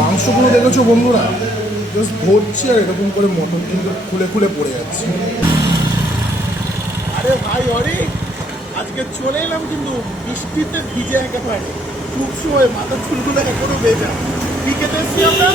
মাংসগুলো দেখেছ বন্ধুরা? জাস্ট আর এরকম করে মটন কিন্তু খুলে খুলে পড়ে যাচ্ছে। আরে ভাই, অরি, আজকে চলে এলাম কিন্তু বৃষ্টিতে ভিজে একেবারে। খুব সময় মাথার চুলগুলো এখনও ভেজা। কি এসছি আমরা?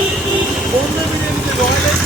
বোম্বে বিরিয়ানিতে রয়্যাল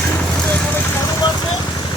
এখানে সরব আছে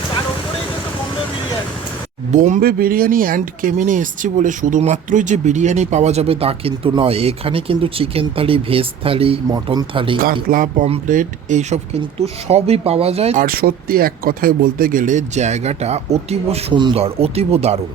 তার কিন্তু বোম্বে বিরিয়ানি। বোম্বে বিরিয়ানি অ্যান্ড কেমিনে এসছি বলে শুধুমাত্রই যে বিরিয়ানি পাওয়া যাবে তা কিন্তু নয়। এখানে কিন্তু chicken thali veg thali mutton thali কাতলা পমপ্লেট এইসব কিন্তু সবই পাওয়া যায়। আর সত্যি এক কথায় বলতে গেলে জায়গাটা অতীব সুন্দর, অতীব দারুণ।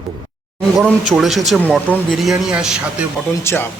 গরম চলে এসেছে মটন বিরিয়ানি আর সাথে মটন চাপ।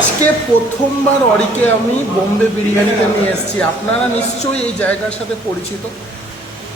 আজকে প্রথমবার অরিকে আমি বোম্বে বিরিয়ানিতে নিয়ে এসেছি। আপনারা নিশ্চয়ই এই জায়গার সাথে পরিচিত।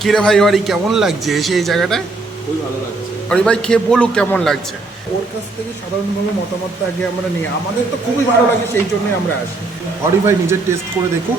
কিরে ভাই, অরি, কেমন লাগছে এসে এই জায়গাটায়? খুবই ভালো লাগছে। অরি ভাই খেয়ে বলুক কেমন লাগছে? ওর কাছ থেকে সাধারণভাবে মতামতটা আগে আমরা নিই। আমাদের তো খুবই ভালো লাগে সেই জন্যই আমরা আসি। অরি ভাই নিজের টেস্ট করে দেখুক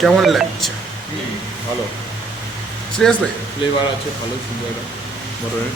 কেমন লাগছে? ভালো। সিরিয়াসলি ফ্লেভার আছে ভালো সুন্দর মটনের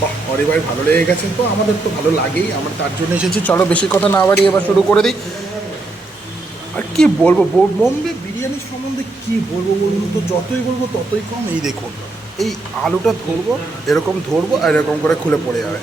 বাহ অরে ভাই ভালো লেগে গেছে তো। আমাদের তো ভালো লাগেই। আমরা তার জন্য এসেছি। চলো বেশি কথা না বাড়িয়ে এবার শুরু করে দিই। আর কি বলব? বোম্বে বিরিয়ানির সম্বন্ধে কি বলব বলব তো? যতই বলব, ততই কম। এই দেখুন, এই আলুটা ধরবো, এরকম ধরবো আর এরকম করে খুলে পড়ে যাবে।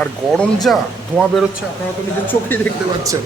আর গরম যা, ধোঁয়া বেরোচ্ছে, আপনারা তো নিজের চোখেই দেখতে পাচ্ছেন।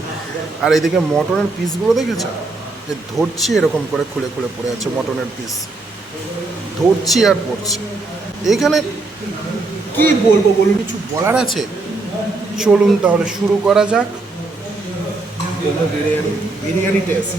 আর এইদিকে মটনের পিসগুলো দেখেছেন যে ধরছি এরকম করে খুলে খুলে পড়ে যাচ্ছে মটনের পিস। ধরছি আর পড়ছি। এখানে কি বলব বলুন? কিছু বলার আছে? চলুন তাহলে শুরু করা যাক। কোনো বিরিয়ানি বিরিয়ানি টেস্ট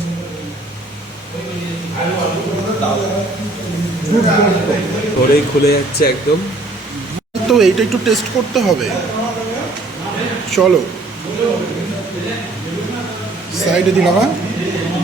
ধরেই খুলে যাচ্ছে একদম। তো এইটা একটু টেস্ট করতে হবে। চলো। সাইডে দিলাম হ্যাঁ?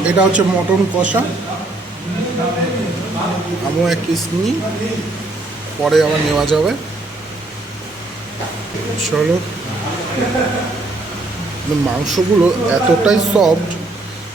এটা হচ্ছে মটন কষা। আমিও এক পিস নিই। পরে আবার নেওয়া যাবে। চলো। মাংসগুলো এতটাই সফট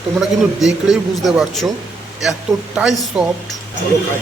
তোমরা কিন্তু দেখলেই বুঝতে পারছ, এতটাই সফট চলো খাই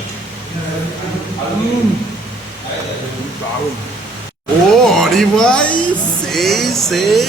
ও হরি ভাই, সেই সেই।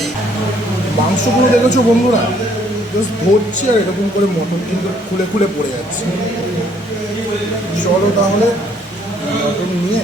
মাংসগুলো দেখেছ বন্ধুরা? জাস্ট ধরছি আর এরকম করে মটন কিন্তু খুলে খুলে পড়ে যাচ্ছে। চলো তাহলে, মটন নিয়ে।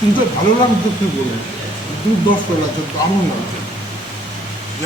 কিন্তু ভালো লাগছে কি বলব? দুর্দর্শ লাগছে দারুণ লাগছে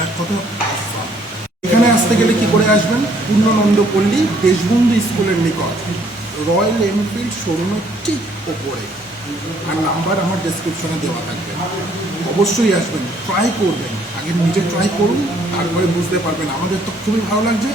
এক কথা এখানে আসতে গেলে কি করে আসবেন? পূর্ণানন্দ পল্লী, দেশবন্ধু স্কুলের নিকট, রয়্যাল এনফিল্ড শোরুমের ঠিক ওপরে। আর নাম্বার আমার ডেসক্রিপশনে দেওয়া থাকবে। অবশ্যই আসবেন ট্রাই করবেন। আগে নিজে ট্রাই করুন, তারপরে বুঝতে পারবেন। আমাদের তো খুবই ভালো লাগছে।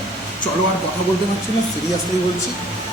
চলো আর কথা বলতে পারছি না সিরিয়াসলি বলছি।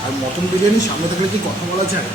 আর মটন বিরিয়ানি সামনে থাকলে কি কথা বলা যায়?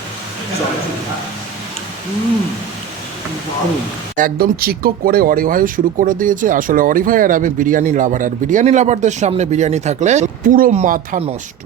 দারুণ। একদম চিকো করে অরিভাইও শুরু করে দিয়েছে। আসলে অরিভাই আর আমি বিরিয়ানি লাভার। আর বিরিয়ানি লাভারদের সামনে বিরিয়ানি থাকলে পুরো মাথা নষ্ট।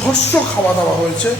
ধর্ষ খাওয়া দাওয়া হয়েছে।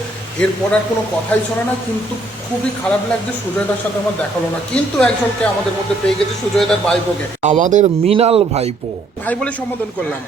এরপর আর কোনো কথাই শোনা না কিন্তু খুবই খারাপ লাগছে সুজয়দার সাথে আমার দেখাল না। কিন্তু একজনকে আমাদের মধ্যে পেয়ে গেছে সুজয়দার ভাইপোকে। আমাদের মিনাল ভাইপো। ভাই বলে সম্বোধন করলাম।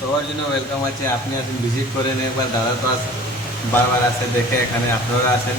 সবার জন্য ওয়েলকাম আছে। আপনি আসেন ভিজিট করেন একবার দাদা তো বারবার আসে দেখে এখানে আপনারা আসেন।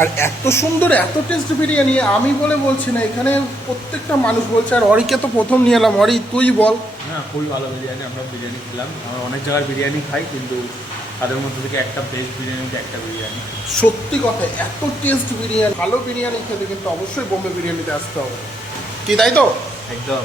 আর এত সুন্দর এত টেস্ট বিরিয়ানি আমি বলে বলছি না এখানে প্রত্যেকটা মানুষ বলছে আর অরিকে তো প্রথম নিয়ে এলাম অরি তুই বল। না খুবই ভালো বিরিয়ানি আমরা বিরিয়ানি খেলাম। আমরা অনেক জায়গার বিরিয়ানি খাই কিন্তু তাদের মধ্যে থেকে একটা বেস্ট বিরিয়ানি একটা বিরিয়ানি। সত্যি কথা এত টেস্ট বিরিয়ানি ভালো বিরিয়ানি খেতে কিন্তু অবশ্যই বোম্বে বিরিয়ানিতে আসতে হবে। কি তাই তো? একদম।